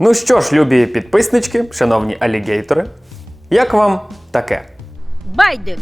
Ну що ж, любі підписнички, шановні алігейтори, як вам таке? Байден,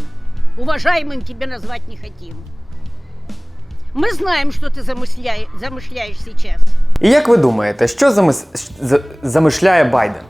уважаемым тебя назвать не хотим. Мы знаем, что ты замышляй- замышляешь сейчас. І як ви думаєте, що замис... з- замишляє Байден?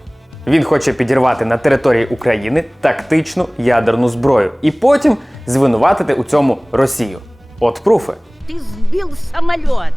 Він хоче підірвати на території України тактичну ядерну зброю і потім звинуватити у цьому Росію. От пруфи. Ты сбил самолет.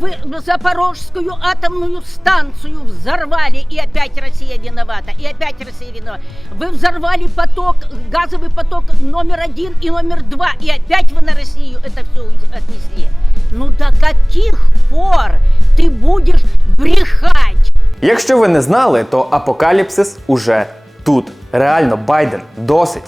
Вы Запорожскую атомную станцию взорвали, и опять Россия виновата, и опять Россия виновата. Вы взорвали поток, газовый поток номер один и номер два, и опять вы на Россию это все отнесли. Ну до каких пор ты будешь брехать? Якщо ви не знали, то апокаліпсис уже тут. Реально, Байден досить.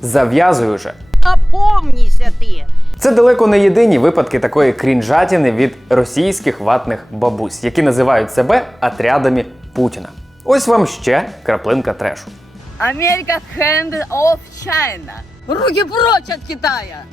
Зав'язуй уже. Опомнися ты! Це далеко не єдині випадки такої крінжатіни від російських ватних бабусь, які називають себе отрядами Путіна. Ось вам ще краплинка трешу. Америка hand off China. Руки прочь от Китая!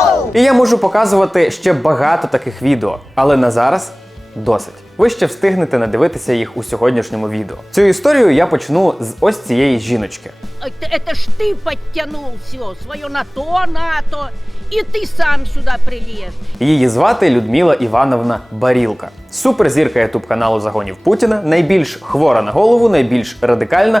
І я можу показувати ще багато таких відео, але на зараз досить. Ви ще встигнете надивитися їх у сьогоднішньому відео. Цю історію я почну з ось цієї жіночки. Это, это ж ты подтянул все, свое на то, НАТО, и ты сам сюда прилез. Її звати Людмила Івановна Барілка. Суперзірка ютуб каналу Загонів Путіна, найбільш хвора на голову, найбільш радикальна,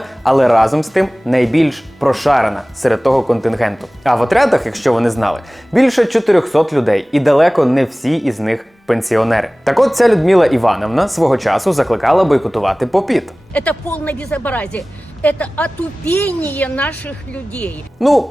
але разом з тим найбільш прошарена серед того контингенту. А в отрядах, якщо ви не знали, більше 400 людей, і далеко не всі із них пенсіонери. Так от ця Людмила Івановна свого часу закликала бойкотувати попіт. Это полное безобразие. Это отупение наших людей. Ну.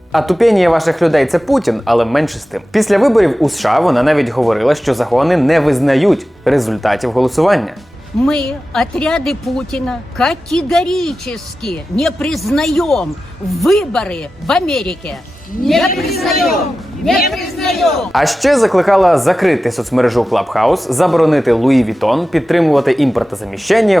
А тупіння ваших людей це Путін, але менше з тим. Після виборів у США вона навіть говорила, що загони не визнають результатів голосування. Мы, отряды Путина, категорически не признаем выборы в Америке. Не признаем! Не признаем! А ще закликала закрити соцмережу Clubhouse, заборонити Луї Вітон, підтримувати імпортозаміщення,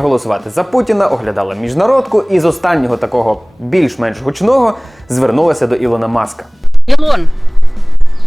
голосувати за Путіна, оглядала міжнародку і з останнього такого більш-менш гучного звернулася до Ілона Маска. Илон,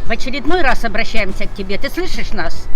в очередной раз обращаемся к тебе. Ты слышишь нас?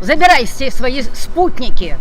Забирай все свои спутники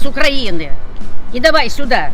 с Украины и давай сюда.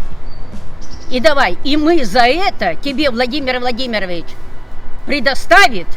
И давай. И мы за это тебе, Владимир Владимирович, предоставит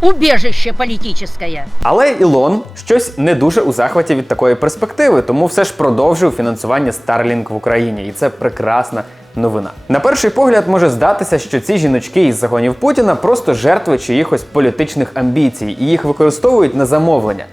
убежище политическое. Але Ілон щось не дуже у захваті від такої перспективи, тому все ж продовжив фінансування Starlink в Україні, і це прекрасна новина. На перший погляд може здатися, що ці жіночки із загонів Путіна просто жертви чиїхось політичних амбіцій і їх використовують на замовлення.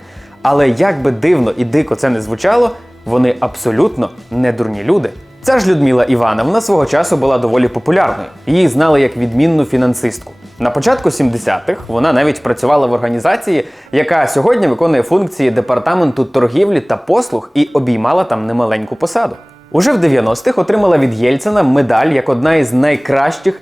Але як би дивно і дико це не звучало, вони абсолютно не дурні люди. Ця ж Людмила Івановна свого часу була доволі популярною. Її знали як відмінну фінансистку. На початку 70-х вона навіть працювала в організації, яка сьогодні виконує функції департаменту торгівлі та послуг і обіймала там немаленьку посаду. Уже в 90-х отримала від Єльцина медаль як одна із найкращих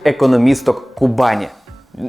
економісток Кубані.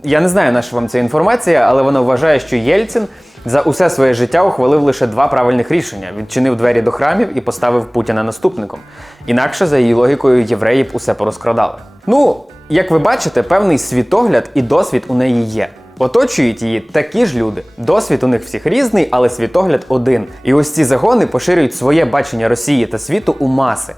Я не знаю, на що вам ця інформація, але вона вважає, що Єльцин за усе своє життя ухвалив лише два правильних рішення: відчинив двері до храмів і поставив Путіна наступником. Інакше, за її логікою, євреї б усе порозкрадали. Ну, як ви бачите, певний світогляд і досвід у неї є. Оточують її такі ж люди. Досвід у них всіх різний, але світогляд один. І ось ці загони поширюють своє бачення Росії та світу у маси.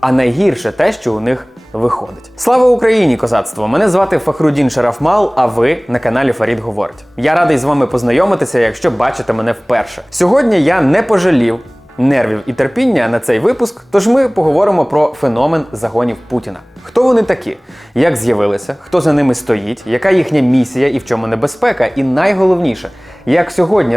А найгірше те, що у них виходить. Слава Україні, козацтво! Мене звати Фахрудін Шарафмал, а ви на каналі Фарід Говорить. Я радий з вами познайомитися, якщо бачите мене вперше. Сьогодні я не пожалів нервів і терпіння на цей випуск, тож ми поговоримо про феномен загонів Путіна. Хто вони такі? Як з'явилися, хто за ними стоїть, яка їхня місія і в чому небезпека? І найголовніше, як сьогодні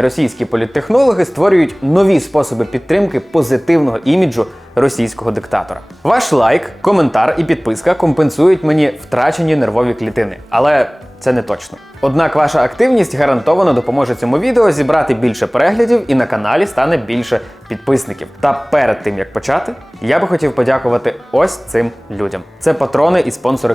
російські політтехнологи створюють нові способи підтримки позитивного іміджу російського диктатора. Ваш лайк, коментар і підписка компенсують мені втрачені нервові клітини, але це не точно. Однак ваша активність гарантовано допоможе цьому відео зібрати більше переглядів і на каналі стане більше підписників. Та перед тим як почати, я би хотів подякувати ось цим людям. Це патрони і спонсори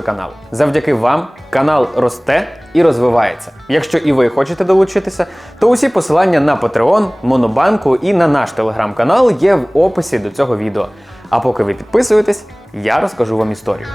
каналу. Завдяки вам канал росте і розвивається. Якщо і ви хочете долучитися, то усі посилання на Patreon, Монобанку і на наш телеграм-канал є в описі до цього відео. А поки ви підписуєтесь, я розкажу вам історію.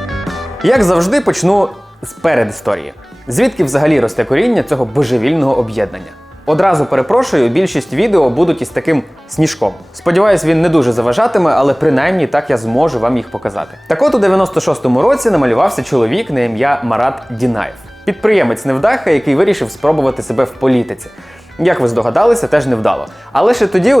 Як завжди, почну з передісторії. Звідки взагалі росте коріння цього божевільного об'єднання? Одразу перепрошую, більшість відео будуть із таким сніжком. Сподіваюсь, він не дуже заважатиме, але принаймні так я зможу вам їх показати. Так от у 96-му році намалювався чоловік на ім'я Марат Дінаєв. Підприємець невдаха, який вирішив спробувати себе в політиці. Як ви здогадалися, теж невдало. Але ще тоді, у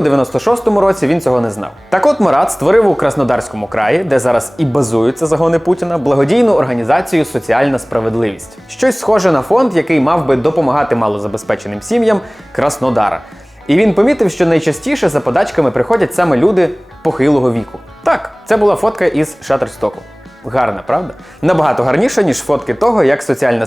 96-му році, він цього не знав. Так от Марат створив у Краснодарському краї, де зараз і базуються загони Путіна, благодійну організацію Соціальна справедливість. Щось схоже на фонд, який мав би допомагати малозабезпеченим сім'ям Краснодара. І він помітив, що найчастіше за подачками приходять саме люди похилого віку. Так, це була фотка із Шаттерстоку. Гарна, правда? Набагато гарніша, ніж фотки того, як соціальна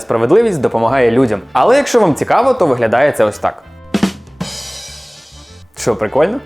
справедливість допомагає людям. Але якщо вам цікаво, то виглядає це ось так. Що, прикольно?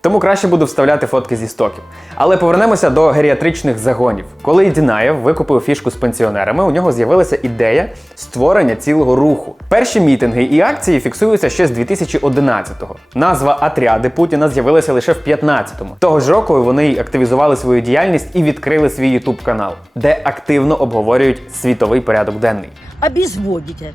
Тому краще буду вставляти фотки зі стоків. Але повернемося до геріатричних загонів. Коли Дінаєв викупив фішку з пенсіонерами, у нього з'явилася ідея створення цілого руху. Перші мітинги і акції фіксуються ще з 2011-го. Назва Атряди Путіна з'явилася лише в 15-му. Того ж року вони активізували свою діяльність і відкрили свій ютуб канал, де активно обговорюють світовий порядок денний Обезводите.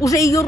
Уже ее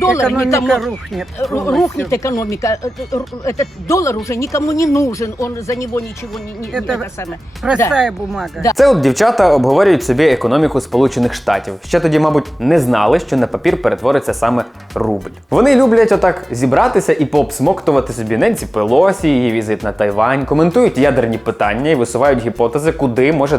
доллар Экономика никому... рухнет Р- полностью. Рухнет экономика. Э, э, р- Этот доллар уже никому не нужен. Он за него ничего не... не- Это это самое. Простая бумага. Да. Це от дівчата обговорюють собі економіку Сполучених Штатів. Ще тоді, мабуть, не знали, що на папір перетвориться саме рубль. Вони люблять отак зібратися і пообсмоктувати собі Ненсі Пелосі, її візит на Тайвань, коментують ядерні питання і висувають гіпотези, куди може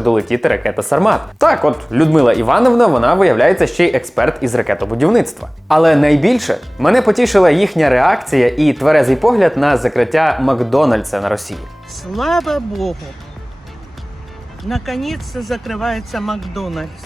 долетіти ракета Сармат. Так, от Людмила Івановна, вона виявляється ще й експерт із ракетобудівництва. Але найбільше мене потішила їхня реакція і тверезий погляд на закриття Макдональдса на Росії. Слава Богу! Наконець закривається Макдональдс.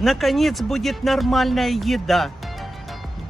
Наконець буде нормальна їда.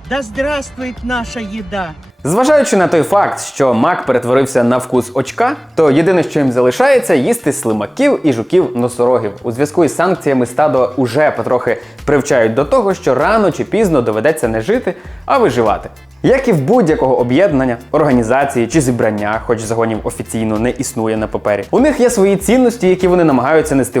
Да здравствует наша еда! Зважаючи на той факт, що мак перетворився на вкус очка, то єдине, що їм залишається, їсти слимаків і жуків носорогів. У зв'язку із санкціями стадо уже потрохи привчають до того, що рано чи пізно доведеться не жити, а виживати. Як і в будь-якого об'єднання, організації чи зібрання, хоч загонів офіційно не існує на папері, у них є свої цінності, які вони намагаються нести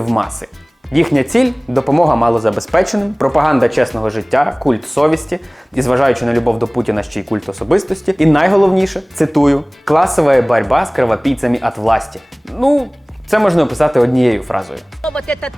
в маси. Їхня ціль допомога малозабезпеченим, пропаганда чесного життя, культ совісті, і зважаючи на любов до Путіна ще й культ особистості. І найголовніше, цитую, класова боротьба з кровопійцями від власті. Ну, це можна описати однією фразою. Вот это,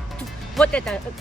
вот это э,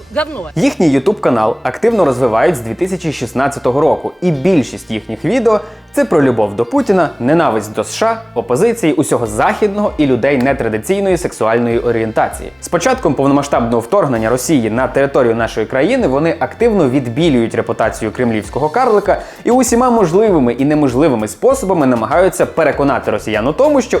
говно. Їхній YouTube канал активно розвивають з 2016 року, і більшість їхніх відео це про любов до Путіна, ненависть до США, опозиції, усього західного і людей нетрадиційної сексуальної орієнтації. З початком повномасштабного вторгнення Росії на територію нашої країни вони активно відбілюють репутацію кремлівського карлика і усіма можливими і неможливими способами намагаються переконати росіян у тому, що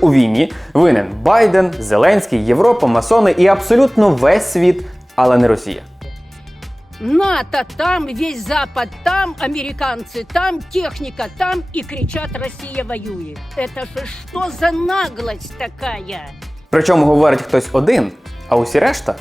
у війні винен Байден, Зеленський, Європа, масони і абсолютно весь світ, але не Росія. НАТО там, весь Запад там, американцы там, техника там и кричат «Россия воюет». Это же что за наглость такая? Причому говорить хтось один, а усі решта.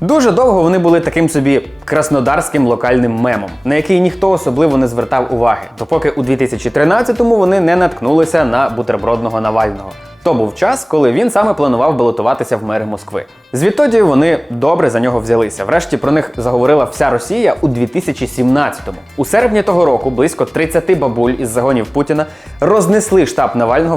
Дуже довго вони були таким собі краснодарським локальним мемом, на який ніхто особливо не звертав уваги, допоки у 2013-му вони не наткнулися на бутербродного Навального. То був час, коли він саме планував балотуватися в мери Москви. Звідтоді вони добре за нього взялися. Врешті про них заговорила вся Росія у 2017-му. У серпні того року близько 30 бабуль із загонів Путіна рознесли штаб Навального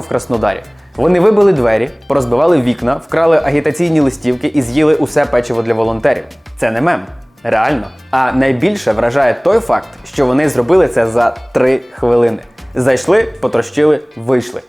в Краснодарі. Вони вибили двері, порозбивали вікна, вкрали агітаційні листівки і з'їли усе печиво для волонтерів. Це не мем. Реально. А найбільше вражає той факт, що вони зробили це за три хвилини. Зайшли, потрощили, вийшли.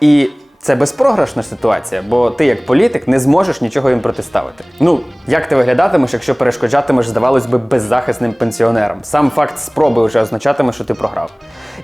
І це безпрограшна ситуація, бо ти як політик не зможеш нічого їм протиставити. Ну, як ти виглядатимеш, якщо перешкоджатимеш, здавалось би, беззахисним пенсіонерам? Сам факт спроби вже означатиме, що ти програв.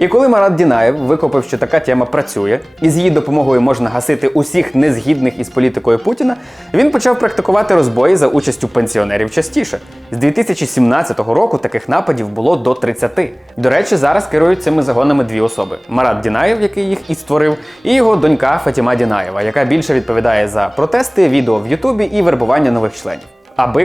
І коли Марат Дінаєв викопив, що така тема працює, і з її допомогою можна гасити усіх незгідних із політикою Путіна, він почав практикувати розбої за участю пенсіонерів частіше. З 2017 року таких нападів було до 30. До речі, зараз керують цими загонами дві особи: Марат Дінаєв, який їх і створив, і його донька Фатіма Дінаєва, яка більше відповідає за протести, відео в Ютубі і вербування нових членів. Аби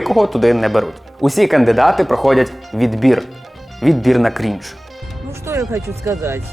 кого туди не беруть. Усі кандидати проходять відбір. Відбір на крінж Ну что я хочу сказать?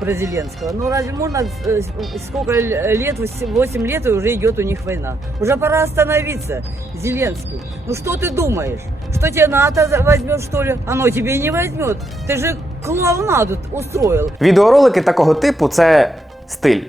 про Зеленского. Ну разве можно э, с- сколько л- лет, 8 лет и уже идет у них война? Уже пора остановиться, Зеленский. Ну что ты думаешь? Что тебе НАТО за- возьмет, что ли? Оно тебе и не возьмет. Ты же клоунаду устроил. Відеоролики такого типу це стиль,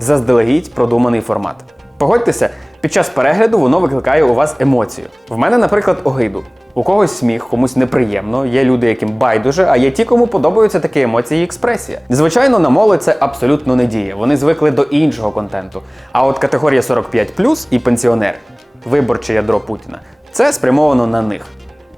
заздалегідь продуманий формат. Погодьтеся, під час перегляду воно викликає у вас емоцію. В мене, наприклад, огиду. У когось сміх, комусь неприємно, є люди, яким байдуже, а є ті, кому подобаються такі емоції і експресія. Звичайно, на молодь це абсолютно не діє. Вони звикли до іншого контенту. А от категорія 45 і пенсіонери, виборче ядро Путіна, це спрямовано на них.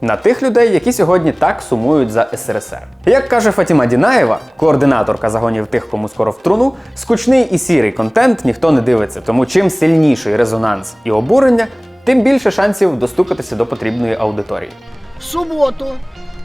На тих людей, які сьогодні так сумують за СРСР. Як каже Фатіма Дінаєва, координаторка загонів тих, кому скоро в труну, скучний і сірий контент ніхто не дивиться, тому чим сильніший резонанс і обурення, тим більше шансів достукатися до потрібної аудиторії. в субботу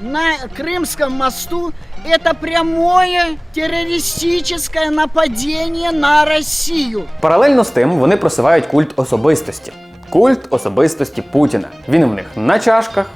на Крымском мосту это прямое террористическое нападение на Россию. Паралельно з тим вони просувають культ особистості. Культ особистості Путіна. Він в них на чашках,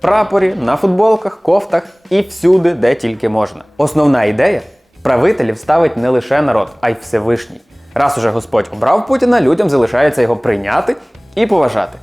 прапорі, на футболках, кофтах і всюди, де тільки можна. Основна ідея правителів ставить не лише народ, а й Всевишній. Раз уже Господь обрав Путіна, людям залишається його прийняти і поважати.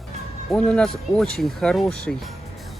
Он у нас очень хороший,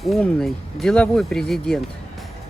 умный, деловой президент.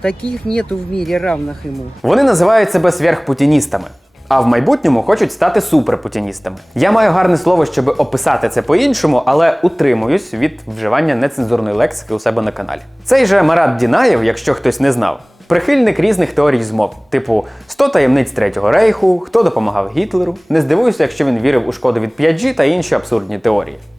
Таких нету в мире равных ему. Вони називають себе сверхпутіністами, а в майбутньому хочуть стати суперпутіністами. Я маю гарне слово, щоб описати це по-іншому, але утримуюсь від вживання нецензурної лексики у себе на каналі. Цей же Марат Дінаєв, якщо хтось не знав. Прихильник різних теорій змов, типу 100 таємниць Третього рейху, хто допомагав Гітлеру. Не здивуюся, якщо він вірив у шкоду від 5G та інші абсурдні теорії.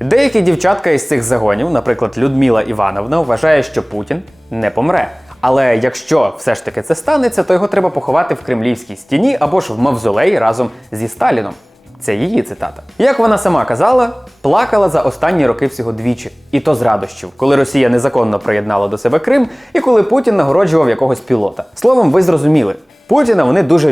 Деякі дівчатка із цих загонів, наприклад, Людмила Івановна, вважає, що Путін не помре. Але якщо все ж таки це станеться, то його треба поховати в кремлівській стіні або ж в мавзолеї разом зі Сталіном. Це її цитата. Як вона сама казала, плакала за останні роки всього двічі, і то з радощів, коли Росія незаконно приєднала до себе Крим, і коли Путін нагороджував якогось пілота. Словом, ви зрозуміли. Путіна вони дуже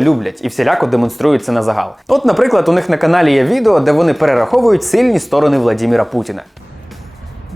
люблять і всіляко демонструють це на загал. От, наприклад, у них на каналі є відео, де вони перераховують сильні сторони Владіміра Путіна.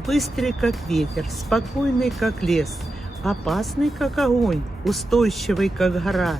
Быстрый, как ветер, спокойный, как лес, опасный, как огонь, устойчивый, как гора,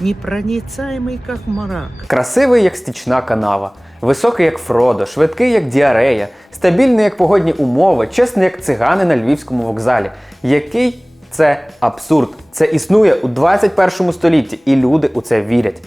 непроницаемый, как мрак. Красивий, як стічна канава, високий, як Фродо, швидкий, як діарея, стабільний, як погодні умови, чесний, як цигани на львівському вокзалі. Який це абсурд? Це існує у 21 столітті, і люди у це вірять.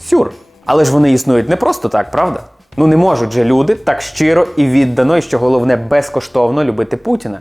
Сюр. Але ж вони існують не просто так, правда? Ну не можуть же люди так щиро і віддано, і що головне безкоштовно любити Путіна.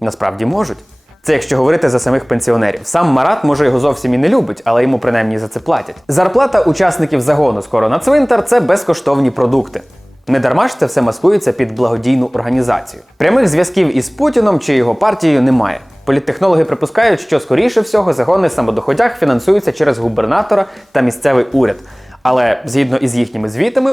Насправді можуть. Це якщо говорити за самих пенсіонерів. Сам Марат може його зовсім і не любить, але йому принаймні за це платять. Зарплата учасників загону скоро на цвинтар це безкоштовні продукти. Не дарма ж це все маскується під благодійну організацію. Прямих зв'язків із Путіном чи його партією немає. Політтехнологи припускають, що скоріше всього загони самодоходях фінансуються через губернатора та місцевий уряд. Але згідно із їхніми звітами,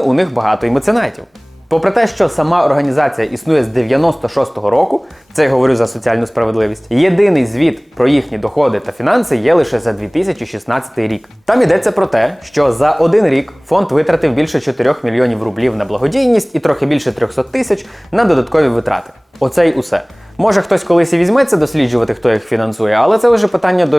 у них багато і меценатів. Попри те, що сама організація існує з 96-го року, це я говорю за соціальну справедливість. Єдиний звіт про їхні доходи та фінанси є лише за 2016 рік. Там йдеться про те, що за один рік фонд витратив більше 4 мільйонів рублів на благодійність і трохи більше 300 тисяч на додаткові витрати. Оце й усе. Може хтось колись і візьметься досліджувати, хто їх фінансує, але це вже питання до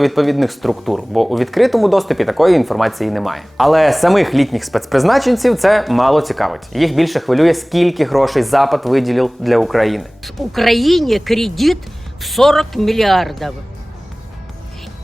відповідних структур, бо у відкритому доступі такої інформації немає. Але самих літніх спецпризначенців це мало цікавить. Їх більше хвилює, скільки грошей Запад виділив для України. Украине кредит в 40 миллиардов.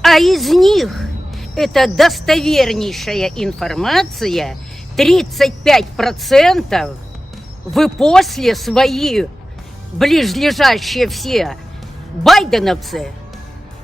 А из них, это достовернейшая информация, 35% вы после свои ближлежащие все байденовцы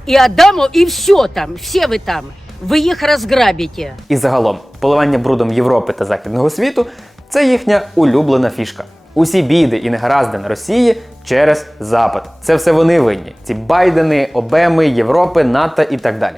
и Адамов, и все там, все вы там, вы их разграбите. І загалом, поливання брудом Європи та Західного світу це їхня улюблена фішка. Усі біди і негаразди на Росії через Запад. Це все вони винні. Ці Байдени, Обеми, Європи, НАТО і так далі.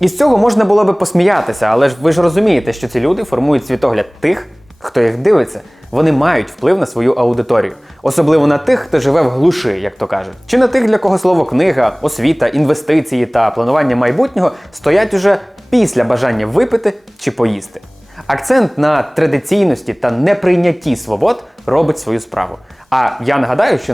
І з цього можна було би посміятися, але ж ви ж розумієте, що ці люди формують світогляд тих, хто їх дивиться. Вони мають вплив на свою аудиторію, особливо на тих, хто живе в глуші, як то кажуть, чи на тих, для кого слово книга, освіта, інвестиції та планування майбутнього стоять уже після бажання випити чи поїсти. Акцент на традиційності та неприйнятті свобод робить свою справу. А я нагадаю, що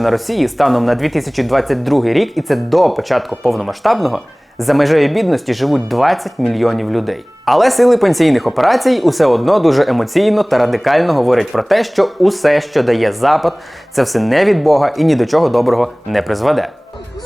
на Росії станом на 2022 рік, і це до початку повномасштабного, За межею бідності живуть 20 мільйонів людей. Але сили пенсійних операцій усе одно дуже емоційно та радикально говорять про те, що усе, що дає Запад, це все не від Бога і ні до чого доброго не призведе.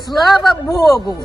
Слава Богу,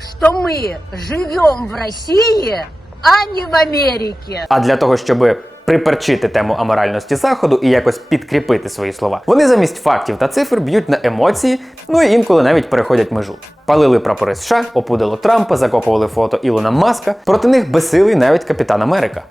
что мы живем в России, а не в Америке. А для того, щоб приперчити тему аморальності заходу і якось підкріпити свої слова, вони замість фактів та цифр б'ють на емоції, ну і інколи навіть переходять межу. Палили прапори США, опудило Трампа, закопували фото Ілона Маска. Проти них безсилий навіть капітан Америка.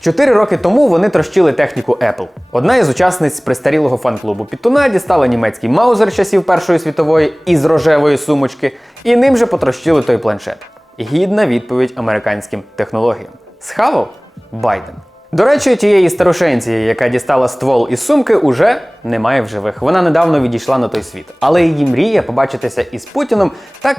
Чотири роки тому вони трощили техніку Apple. Одна із учасниць пристарілого фан-клубу Пітуна дістала німецький маузер часів Першої світової із рожевої сумочки, і ним же потрощили той планшет. Гідна відповідь американським технологіям. Схавав Байден. До речі, тієї старушенці, яка дістала ствол із сумки, уже немає в живих. Вона недавно відійшла на той світ. Але її мрія побачитися із Путіном так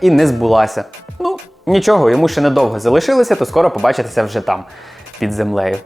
і не збулася. Ну, нічого, йому ще недовго залишилося, то скоро побачитися вже там, під землею.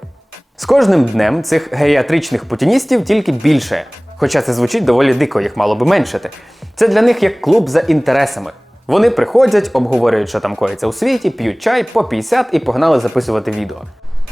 З кожним днем цих геріатричних путіністів тільки більше. Хоча це звучить доволі дико, їх мало би меншити. Це для них як клуб за інтересами. Вони приходять, обговорюють, що там коїться у світі, п'ють чай по 50 і погнали записувати відео.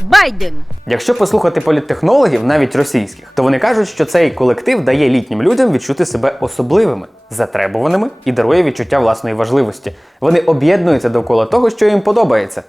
Байден, Якщо послухати політтехнологів, навіть російських, то вони кажуть, що цей колектив дає літнім людям відчути себе особливими, затребуваними і дарує відчуття власної важливості. Вони об'єднуються довкола того, що їм подобається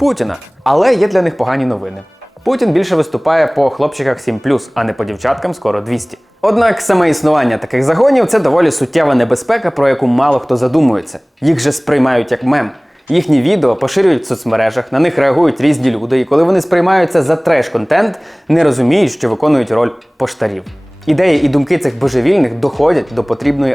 Путіна. Але є для них погані новини. Путін більше виступає по хлопчиках 7 а не по дівчаткам скоро 200. Однак саме існування таких загонів це доволі суттєва небезпека, про яку мало хто задумується. Їх же сприймають як мем. Їхні відео поширюють в соцмережах, на них реагують різні люди, і коли вони сприймаються за треш-контент, не розуміють, що виконують роль поштарів. Ідеї і думки цих божевільних доходять до потрібної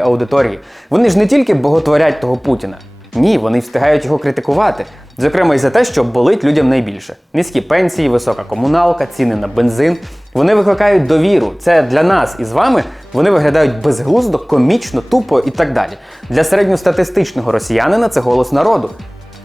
аудиторії. Вони ж не тільки боготворять того Путіна. Ні, вони встигають його критикувати. Зокрема, і за те, що болить людям найбільше: низькі пенсії, висока комуналка, ціни на бензин. Вони викликають довіру. Це для нас і з вами вони виглядають безглуздо, комічно, тупо і так далі. Для середньостатистичного росіянина це голос народу,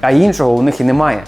а іншого у них і немає.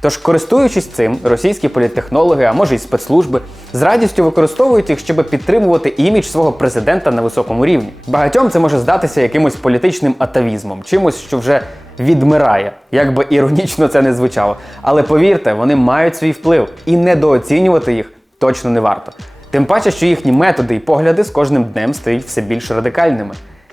Тож, користуючись цим, російські політтехнологи, а може й спецслужби, з радістю використовують їх, щоб підтримувати імідж свого президента на високому рівні. Багатьом це може здатися якимось політичним атавізмом, чимось, що вже відмирає, як би іронічно це не звучало. Але повірте, вони мають свій вплив, і недооцінювати їх точно не варто. Тим паче, що їхні методи і погляди з кожним днем стають все більш радикальними.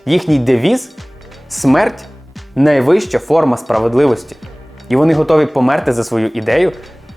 Їхній девіз смерть найвища форма справедливості. І вони готові померти за свою ідею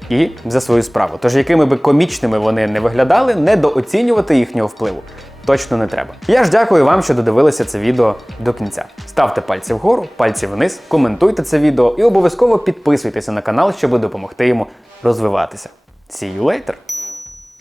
і за свою справу. Тож, якими би комічними вони не виглядали, недооцінювати їхнього впливу точно не треба. Я ж дякую вам, що додивилися це відео до кінця. Ставте пальці вгору, пальці вниз, коментуйте це відео і обов'язково підписуйтеся на канал, щоб допомогти йому розвиватися. See you later,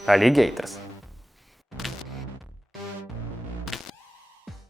alligators!